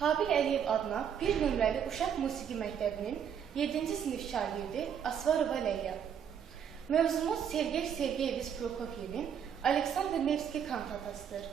Habil Əliyev adına bir nömrəli uşaq musiqi məktəbinin 7-ci sinif şagirdi Asvarova Leyla. Mövzumuz Sergey Sergeyeviç Prokofievin Aleksandr Nevski kantatasıdır.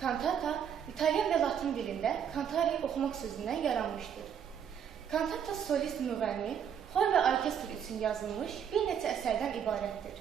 Kantata İtalyan və Latın dilində kantari oxumaq sözündən yaranmışdır. Kantata solist müğənni, xor və orkestr üçün yazılmış bir neçə əsərdən ibarətdir.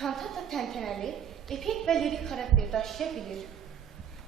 Kantata təntənəli, epik və lirik xarakter daşıya bilir.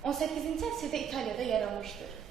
18-ci əsrdə İtaliyada yaranmışdır.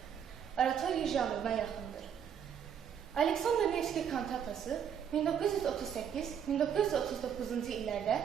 Oratoriya janrına yaxındır. Aleksandr Nevski kantatası 1938-1939-cu illərdə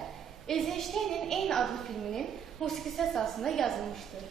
Eizenstein'in eyni adlı filminin musiqisi əsasında yazılmışdır.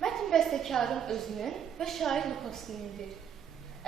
Mətn bəstəkarın özünün və şair Lukovskinindir.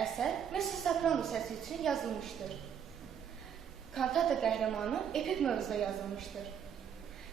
Əsər Messi Soprano səsi üçün yazılmışdır. Kantata qəhrəmanı epik mövzuda yazılmışdır.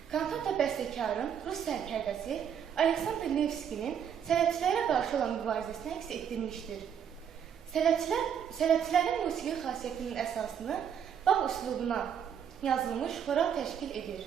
Kantata bəstəkarın rus sərkərdəsi Aleksandr Nevskinin sənətçilərə qarşı olan mübarizəsini əks etdirmişdir. Sənətçilər, sənətçilərin musiqi xasiyyətinin əsasını bağ üslubuna yazılmış xoral təşkil edir.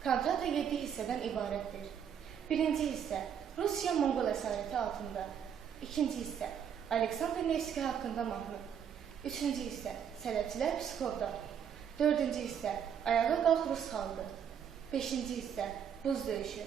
Kantata 7 hissədən ibarətdir. Birinci hissə Rusiya-Mongol əsarəti altında. İkinci hissə Aleksandr Nevski haqqında mahnı. Üçüncü hissə Sənətçilər Pskovda. Dördüncü hissə Ayağa qalx Rus xalqı. Beşinci hissə Buz döyüşü.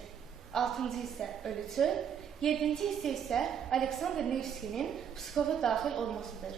Altıncı hissə Ölü çöl. Yedinci hissə isə Aleksandr Nevskinin Pskova daxil olmasıdır.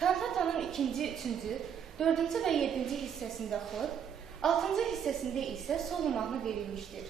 Kantatanın ikinci, üçüncü, dördüncü və yedinci hissəsində xor, altıncı hissəsində isə solo mahnı verilmişdir.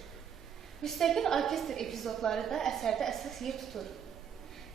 Müstəqil orkestr epizodları da əsərdə əsas yer tutur.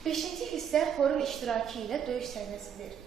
Beşinci hissə xorun iştirakı ilə döyüş səhnəsidir.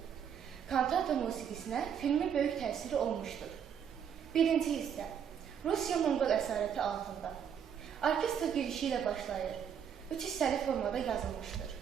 Kantata musiqisinə filmin böyük təsiri olmuşdur. Birinci hissə Rusiya-Mongol əsarəti altında. Orkestr girişi ilə başlayır. Üç hissəli formada yazılmışdır.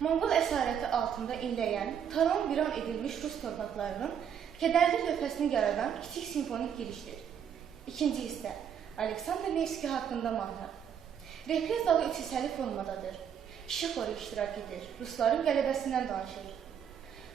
Mongol əsarəti altında inləyən, talan viran edilmiş Rus torpaqlarının kədərli lövhəsini yaradan kiçik simfonik girişdir. İkinci hissə Aleksandr Nevski haqqında mahnı. Reprizalı üç hissəli formadadır. Kişi xoru iştirak edir, Rusların qələbəsindən danışır.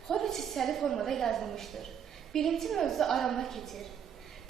Xor üç hissəli formada yazılmışdır. Birinci mövzu aramda keçir.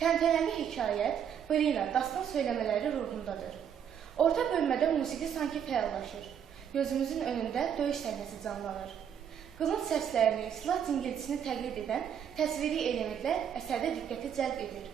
Təntənəli hekayət, brina, dastan söyləmələri ruhundadır. Orta bölmədə musiqi sanki fəallaşır. Gözümüzün önündə döyüş səhnəsi canlanır. Qılınc səslərini, silah cingiltisini təqlid edən təsviri elementlər əsərdə diqqəti cəlb edir.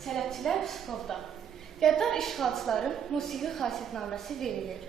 Sənətçilər Pskovda. Qəddar işğalçıların musiqi xasiyyətnaməsi verilir.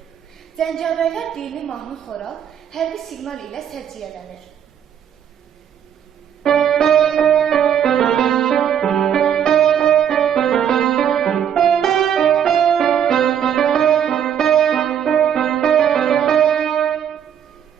Zəncavərlər dini mahnı xoral, hərbi siqnal ilə səciyyələnir.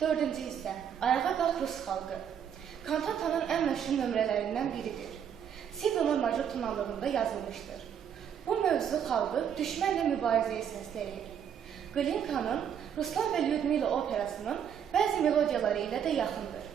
Dördüncü hissə. Ayağa qalx Rus xalqı. Kantatanın ən məşhur nömrələrindən biridir. Si bemol major tonallığında yazılmışdır. Bu mövzu xalqı düşmənlə mübarizəyə səsləyir. Glinkanın Ruslan və Lyudmila operasının bəzi melodiyaları ilə də yaxındır.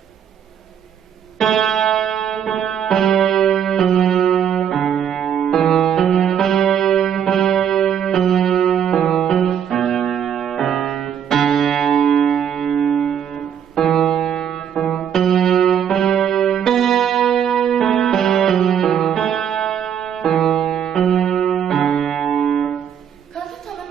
Kantatanın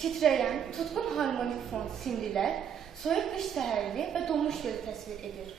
Titrəyən, tutqun harmonik fon simlilər, soyuq qış səhərini və donmuş gölü təsvir edir.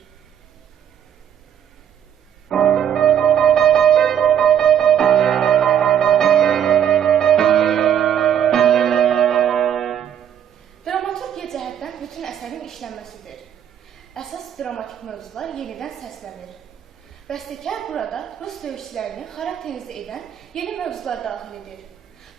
Dramaturgiya cəhətdən bütün əsərin işlənməsidir. Əsas dramatik mövzular yenidən səslənir. Bəstəkar burada Rus döyüşçülərini xarakterizə edən yeni mövzular daxil edir.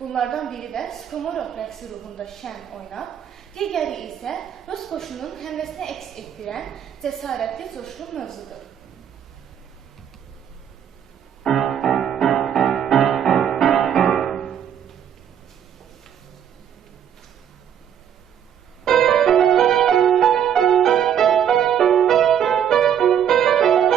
Bunlardan biri də Skomorov rəqsi ruhunda şən oynaq, digəri isə Rus qoşunun həmləsini əks etdirən cəsarətli coşqun mövzudur.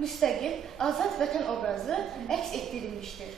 Müstəqil, azad vətən obrazı əks etdirilmişdir.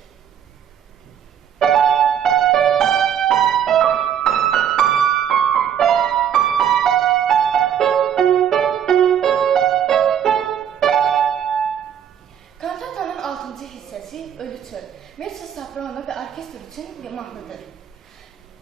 Kantatanın 6-cı hissəsi Ölü çöl, Mezzo soprano və orkestr üçün mahnıdır.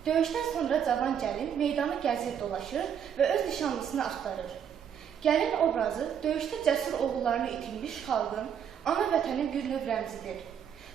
Döyüşdən sonra cavan gəlin meydanı gəzir dolaşır və öz nişanlısını axtarır. Gəlin obrazı döyüşdə cəsur oğullarını itirmiş xalqın, ana vətənin bir növ rəmzidir.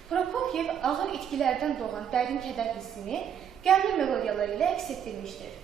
Prokofyev ağır itkilərdən doğan dərin kədər hissini qəmli melodiyaları ilə əks etdirmişdir.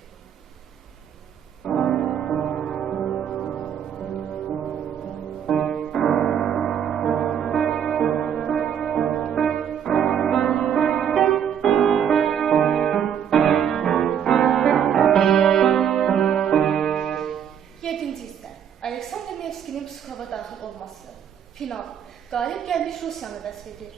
Aleksandr Nevskinin Pskova daxil olması. Final. Qalib gəlmiş Rusiyanı vəsf edir.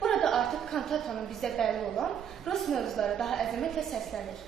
Burada artıq kantatanın bizə bəlli olan Rus mövzuları daha əzəmətlə səslənir.